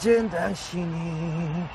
이젠 당신이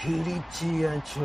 그립지 않죠.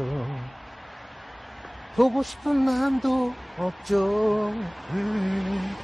보고 싶은 마음도 없죠. 음.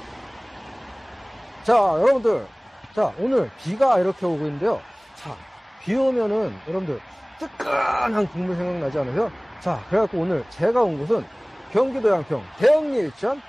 자, 여러분들. 자, 오늘 비가 이렇게 오고 있는데요. 자, 비 오면은 여러분들 뜨끈한 국물 생각나지 않으세요? 자, 그래갖고 오늘 제가 온 곳은 경기도 양평 대흥리일전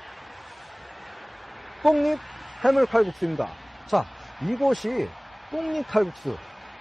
뽕잎 해물칼국수입니다. 자, 이곳이 뽕잎 칼국수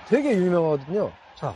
되게 유명하거든요. 자,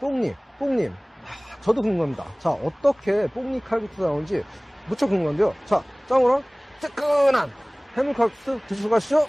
뽕잎, 뽕잎. 아, 저도 궁금합니다. 자, 어떻게 뽕잎 칼국수 나오는지 무척 궁금한데요. 자, 짱으로 뜨끈한 해물칼국수 드시고 가시죠.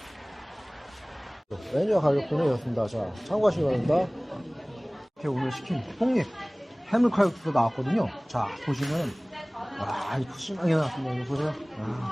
메뉴 가격표는 이렇습니다. 자, 참고하시기 바랍니다. 이렇게 오늘 시킨 뽕잎 해물칼국수 나왔거든요. 자, 보시면 와, 이 푸짐하게 나왔습니다. 이거 보세요. 아,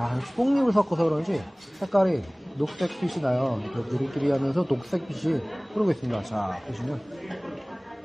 아, 뽕잎을 섞어서 그런지 색깔이 녹색 빛이 나요. 이렇게 누리끼리 하면서 녹색 빛이 흐르고 있습니다. 자, 보시면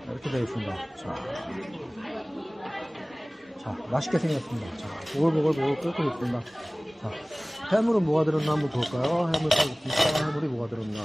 이렇게 되어 있습니다. 자, 자, 맛있게 생겼습니다. 자, 보글보글 보글 끓고 있습니다. 자, 해물은 뭐가 들었나 한번 볼까요? 해물 칼국수 해물이 뭐가 들었나?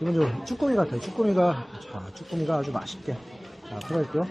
이건 좀 쭈꾸미 같아요. 쭈꾸미가 자, 쭈꾸미가 아주 맛있게 자, 들어있고요.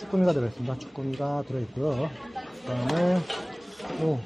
쭈꾸미가 들어있습니다. 쭈꾸미가 들어있고요. 그 다음에 뭐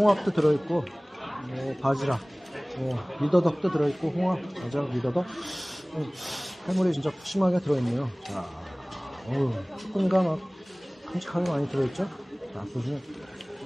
홍합도 들어있고 뭐 바지락 뭐 미더덕도 들어있고 홍합 바지락 미더덕 음, 해물이 진짜 푸짐하게 들어있네요. 자, 어우, 쭈꾸미가 막 큼직하게 많이 들어있죠? 자, 보시면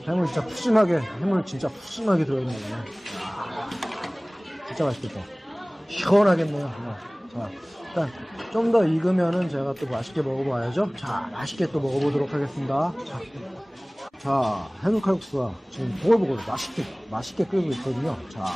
해물 진짜 푸짐하게 해물 진짜 푸짐하게 들어있네요. 아, 진짜 맛있겠다. 시원하겠네요. 어, 자, 일단 좀 더 익으면은 제가 또 맛있게 먹어봐야죠. 자, 맛있게 또 먹어보도록 하겠습니다. 자, 자 해물 칼국수가 지금 보글보글 맛있게 맛있게 끓고 있거든요. 자,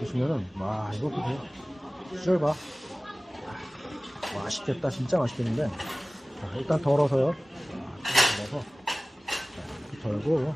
보시면은 와 이거 보세요. 수절 봐. 아, 맛있겠다. 진짜 맛있겠는데. 자, 일단 덜어서요. 자, 덜어서 자, 덜고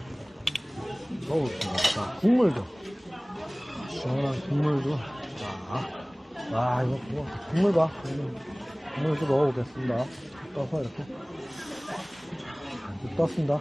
먹어볼게요. 자, 국물도 시원한 국물도 자. 와 이거 뭐 국물 봐 음, 국물 도 먹어보겠습니다 떠서 이렇게 자, 떴습니다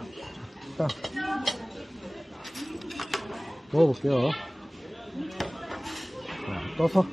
자, 일단 먹어볼게요. 자, 떠서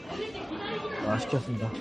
맛있겠습니다.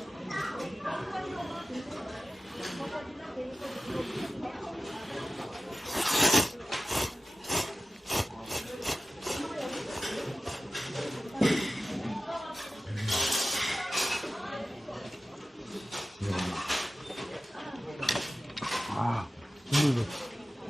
아 국물도.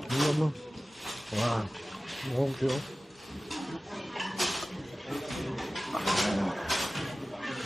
국물 한번 와 먹어볼게요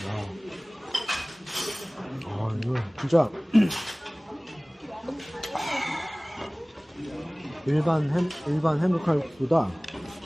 아, 아 이거 진짜 일반 햄 일반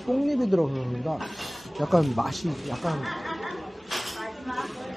뽕잎이 들어가서 그런가 약간 맛이 약간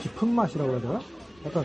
깊은 맛이라고 해야 되나? 약간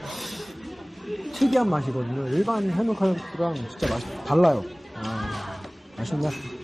특이한 맛이거든요. 일반 해물칼국수랑 진짜 맛이 달라요. 아, 맛있네.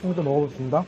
조금 먹어보겠습니다.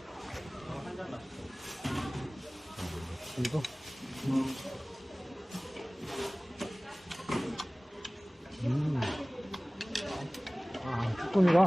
그리고 음, 아, 쭈꾸미가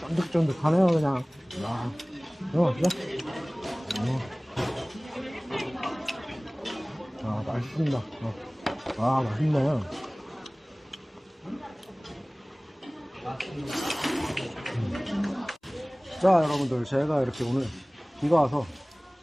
쫀득쫀득하네요, 그냥. 야, 이거 맛있네. 어. 아, 맛있습니다. 어. 아, 맛있네. 음. 자, 여러분들, 제가 이렇게 오늘 비가 와서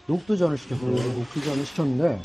녹두전을 시켰어요. 녹두전을 시켰는데,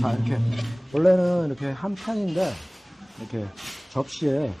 자, 이렇게, 원래는 이렇게 한 판인데, 이렇게 접시에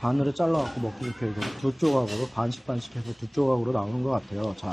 반으로 잘라갖고 먹기 좋게 이거 두 조각으로 반씩 반씩 해서 두 조각으로 나오는 것 같아요. 자,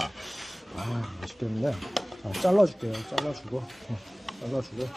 아, 맛있겠는데. 자, 잘라줄게요. 잘라주고, 어, 잘라주고.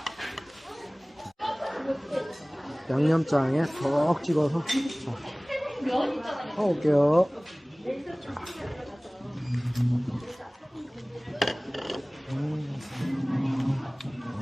양념장에 턱 찍어서, 자, 먹을게요. 음,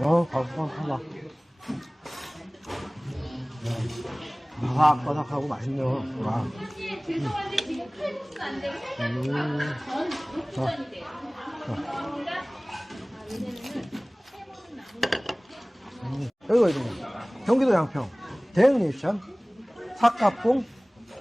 어, 바삭하다. 바삭바삭하고 맛있네요. 와. 음. 자, 자. 음. 여기가 있습니다. 경기도 양평 대흥리션 사카뽕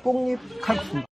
뽕잎 칼국수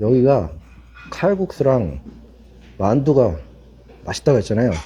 여기가 칼국수랑 만두가 맛있다고 했잖아요. 자,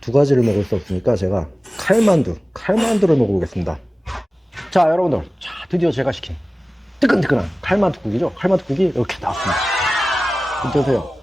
두 가지를 먹을 수 없으니까 제가 칼만두, 칼만두를 먹어보겠습니다. 자, 여러분들. 자, 드디어 제가 시킨 뜨끈뜨끈한 칼만두국이죠. 칼만두국이 이렇게 나왔습니다. 드세요.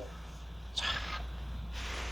자,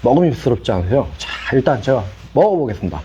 먹음직스럽지 않으세요? 자, 일단 제가 먹어보겠습니다.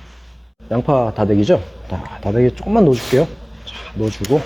양파 다대기죠? 자, 다대기 조금만 넣어줄게요. 자, 넣어주고.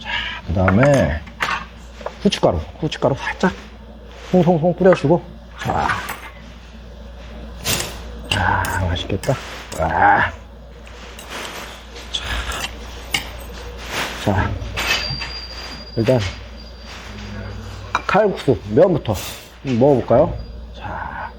자, 그 다음에 후춧가루, 후춧가루 살짝 송송송 뿌려주고. 자, 자, 맛있겠다. 와. 자, 일단 칼국수 면부터 좀 먹어볼까요? 자,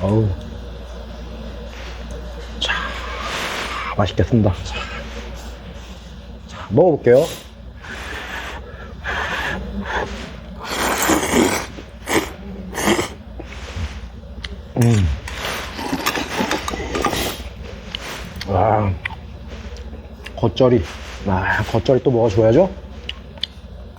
어우, 자, 맛있겠습니다. 자, 자, 먹어볼게요. 음, 와, 겉절이, 아, 겉절이 또 먹어줘야죠.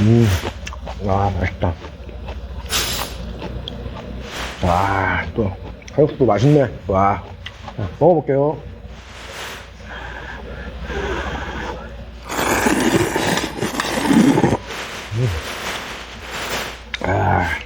음, 와, 맛있다. 와, 또, 칼국수도 맛있네. 와, 자, 먹어볼게요.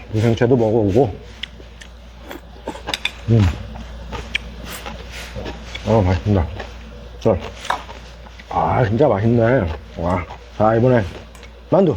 아, 무생채도 먹어보고. 음. 어, 맛있습니다. 절. 아, 진짜 맛있네. 와. 자, 이번엔 만두.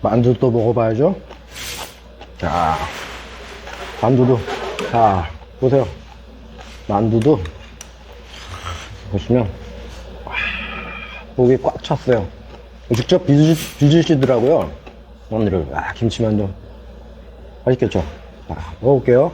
만두 또 먹어봐야죠. 자, 만두도. 자, 보세요. 만두도. 보시면. 와, 목이 꽉 찼어요. 직접 빚으, 빚으시더라고요. 오늘을. 아, 김치만두. 맛있겠죠? 자, 먹어볼게요.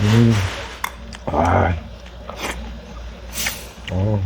음. 아. 어.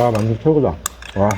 와, 만두 최고다. 와.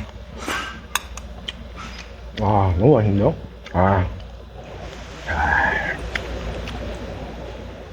와, 너무 맛있는데요? 아. 아.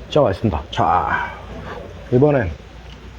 진짜 맛있습니다. 자, 이번엔,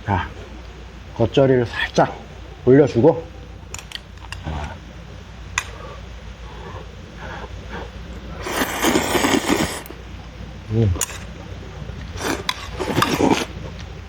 자, 겉절이를 살짝 올려주고, 음.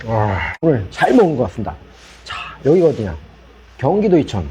와, 오늘 잘 먹은 것 같습니다. 자, 여기가 어디냐? 경기도 이천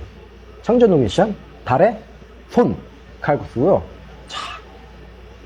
청전동 미션 달의 손 칼국수고요. 자,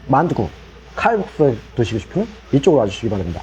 만두국 칼국수 드시고 싶으면 이쪽으로 와주시기 바랍니다.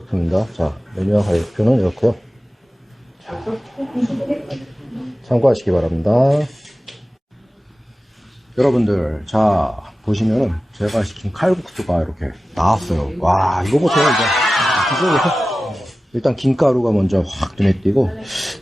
좋습니다. 자, 메뉴와 가격표는 이렇고요. 자, 참고하시기 바랍니다. 여러분들, 자, 보시면은 제가 시킨 칼국수가 이렇게 나왔어요. 와, 이거 보세요, 이제. 이거 일단 김가루가 먼저 확 눈에 띄고,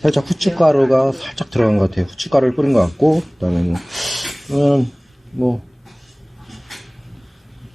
살짝 후춧가루가 살짝 들어간 것 같아요. 후춧가루를 뿌린 것 같고, 그 다음에, 음, 뭐,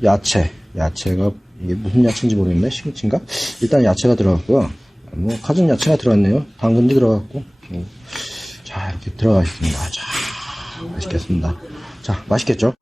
야채. 야채가, 이게 무슨 야채인지 모르겠네. 시금치인가? 일단 야채가 들어갔고요. 뭐, 가진 야채가 들어갔네요. 당근도 들어갔고. 음. 자, 이렇게 들어가 있습니다. 자, 맛있겠습니다. 자, 맛있겠죠?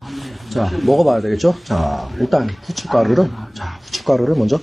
자, 먹어봐야 되겠죠? 자, 일단 후춧가루를, 자, 후춧가루를 먼저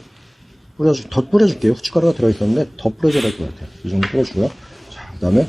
뿌려주, 더 뿌려줄게요. 후춧가루가 들어있었는데 더 뿌려줘야 될 것 같아요. 이 정도 뿌려주고요. 자, 그 다음에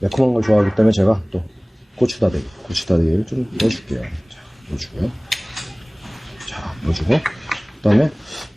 매콤한 걸 좋아하기 때문에 제가 또 고추다대기, 고추다대기를 좀 넣어줄게요. 자, 넣어주고요. 자, 넣어주고, 그 다음에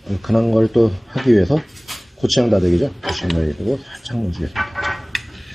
얼큰한 걸 또 하기 위해서 고추장 다대기죠? 고추장 다대기고 살짝 넣어주겠습니다.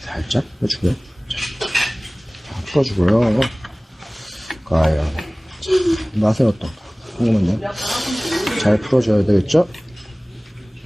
자, 살짝 넣어주고요. 자, 자, 풀어주고요. 과연. 자, 맛은 어떤가? 궁금한데요? 잘 풀어줘야 되겠죠?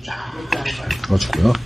자, 잘 풀어주고요. 자,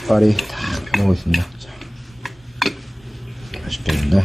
색깔이 다 변하고 있습니다. 자, 맛있겠는데?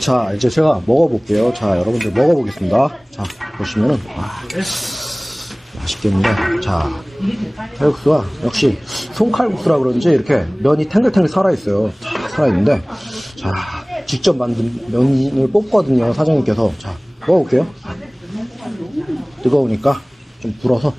자, 이제 제가 먹어볼게요. 자, 여러분들 먹어보겠습니다. 자, 보시면은, 와, 맛있겠는데. 자, 칼국수가 역시 손칼국수라 그런지 이렇게 면이 탱글탱글 살아있어요. 자, 살아있는데, 자, 직접 만든 면을 뽑거든요. 사장님께서. 자, 먹어볼게요. 뜨거우니까 좀 불어서.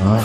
아.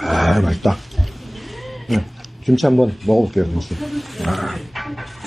아, 맛있다. 네, 김치 한번 먹어볼게요, 김치. 아,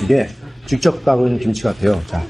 이게 직접 담은 김치 같아요. 자.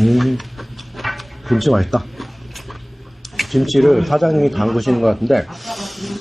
음, 김치 맛있다. 김치를 사장님이 담그시는 것 같은데,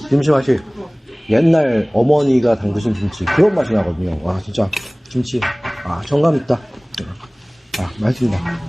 김치 맛이 옛날 어머니가 담그신 김치, 그런 맛이 나거든요. 와, 진짜, 김치, 아, 정감 있다. 아, 맛있습니다.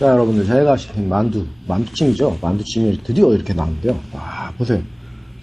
자, 여러분들, 저희가 시킨 만두, 만두찜이죠? 만두찜이 드디어 이렇게 나왔는데요. 와, 보세요.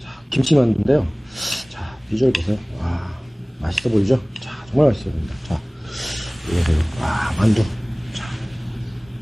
자, 김치만두인데요. 자, 비주얼 보세요. 와, 맛있어 보이죠? 자, 정말 맛있어 보입니다. 자, 보세요. 와, 만두. 자,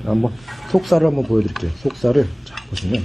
한번 속살을 한번 보여드릴게요. 속살을, 자, 보시면,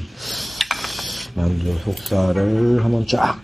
만두 속살을 한번 쫙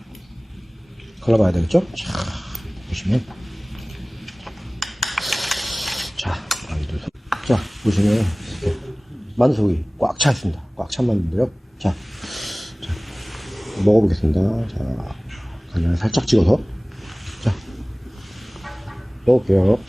갈라봐야 되겠죠? 자, 보시면. 자, 만두 속. 자, 보시면, 만두 속이 꽉차 있습니다. 꽉 찬 만두인데요. 자, 자, 먹어보겠습니다. 자, 간장을 살짝 찍어서. 자, 먹을게요.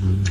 음.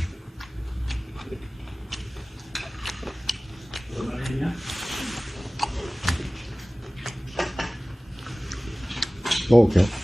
먹을게요.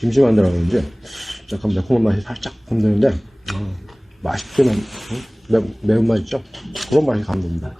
김치 만들어 그런지 약간 매콤한 맛이 살짝 감도는데 어, 맛있게만 응? 매, 매운맛 있죠? 그런 맛이 감도입니다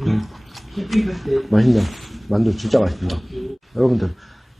음. 맛있네 만두 진짜 맛있습니다 여러분들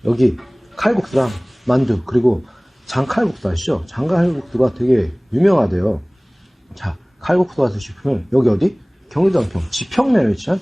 여기 칼국수랑 만두 그리고 장칼국수 아시죠? 장칼국수가 되게 유명하대요 자 칼국수 가서 싶으면 여기 어디? 경기도 양평 지평면에 위치한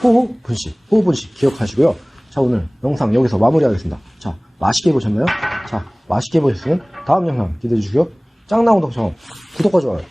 호호 분식 호호 분식 기억하시고요 자 오늘 영상 여기서 마무리하겠습니다 자 맛있게 보셨나요? 자 맛있게 보셨으면 다음 영상 기대해 주시고요. 짱나무 덕처럼 구독과 좋아요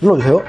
눌러주세요